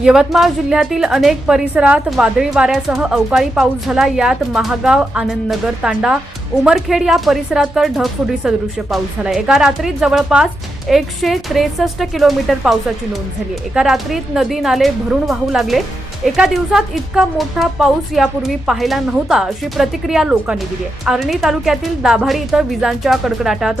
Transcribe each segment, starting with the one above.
यवतमाळ जिल्ह्यातील अनेक परिसरात वादळी वाऱ्यासह अवकाळी पाऊस झाला. यात महागाव आनंदनगर तांडा उमरखेड या परिसरात तर ढगफुटी सदृश्य पाऊस झाला. एका रात्रीत जवळपास एकशे त्रेसष्ट किलोमीटर पावसाची नोंद झाली. एका रात्रीत नदी नाले भरून वाहू लागले. एका दिवसात इतका मोठा पाऊस यापूर्वी पाहायला नव्हता अशी प्रतिक्रिया लोकांनी दिली आहे. आर्णी तालुक्यातील दाभाडी इथं विजांच्या कडकडाटात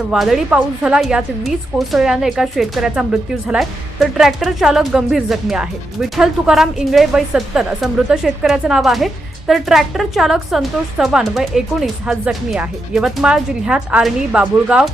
वादळी पाऊस झाला. यात वीज कोसळल्यानं एका शेतकऱ्याचा मृत्यू झालाय. तर ट्रॅक्टर चालक गंभीर जखमी आहे विठ्ठल तुकाराम इंगळे वय सत्तर असं मृत शेतकऱ्याचं नाव आहे. तर ट्रॅक्टर चालक संतोष चव्हाण वय एकोणीस हा जखमी आहे. यवतमाळ जिल्ह्यात आर्णी बाबुळगाव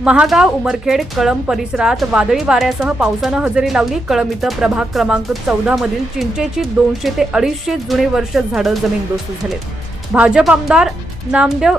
महागाव उमरखेड कळंब परिसरात वादळी वाऱ्यासह पावसानं हजेरी लावली. कळंब इथं प्रभाग क्रमांक चौदा मधील चिंचेची दोनशे ते अडीचशे जुने वर्ष झाडं जमीनदोस्त झाले. भाजप आमदार नामदेव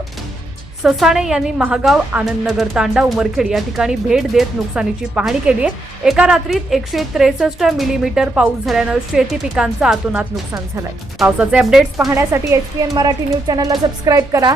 ससाणे यांनी महागाव आनंदनगर तांडा उमरखेड या ठिकाणी भेट देत नुकसानीची पाहणी केली आहे. एका रात्रीत एकशे त्रेसष्ट मिलीमीटर पाऊस झाल्यानं शेती पिकांचं आतोनात नुकसान झालंय. पावसाचे अपडेट्स पाहण्यासाठी H P N Marathi news चॅनलला सबस्क्राईब करा.